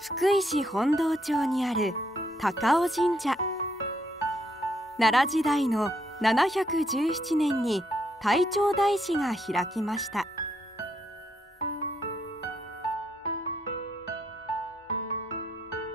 福井市本堂町にある高尾神社。奈良時代の717年に太長大師が開きました。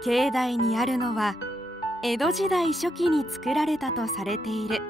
境内にあるのは江戸時代初期に作られたとされている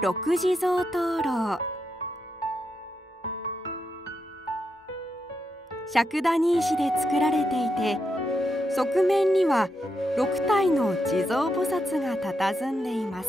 六地蔵灯籠。尺谷石で作られていて側面には6体の地蔵菩薩が佇んでいます。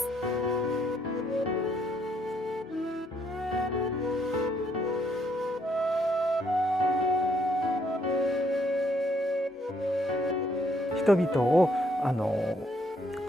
人々をあの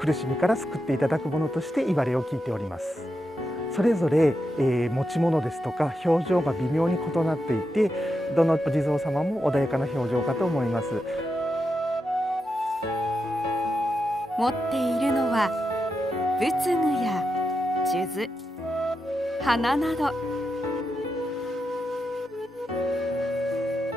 苦しみから救っていただくものとして言われを聞いております。それぞれ、えー、持ち物ですとか表情が微妙に異なっていてどの地蔵様も穏やかな表情かと思います。持っているのは仏具や数珠花など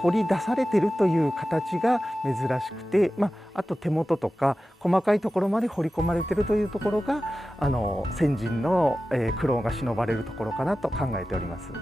掘り出されてるという形が珍しくて、まあ、あと手元とか細かいところまで掘り込まれてるというところがあの先人の、えー、苦労が忍ばれるところかなと考えております。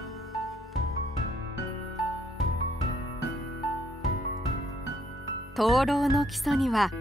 灯籠の基礎には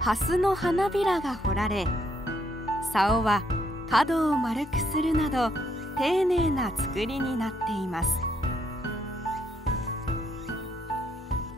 蓮の花びらが彫られ竿は角を丸くするなど丁寧な作りになっています。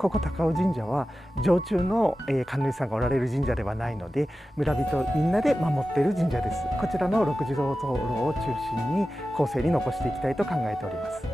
ここ高尾神社は常駐の、え神主さんがおられる神社ではないので村人みんなで守っている神社です。こちらの六地蔵灯籠を中心に後世に残していきたいと考えております。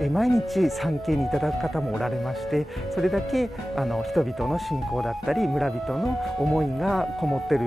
え毎日参詣にいただく方もおられましてそれだけあの人々の信仰だったり村人の思いがこもってる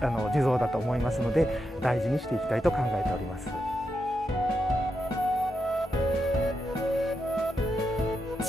あの地蔵だと思いますので大事にしていきたいと考えております。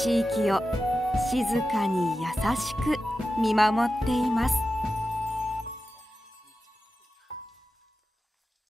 地域を静かに優しく見守っています。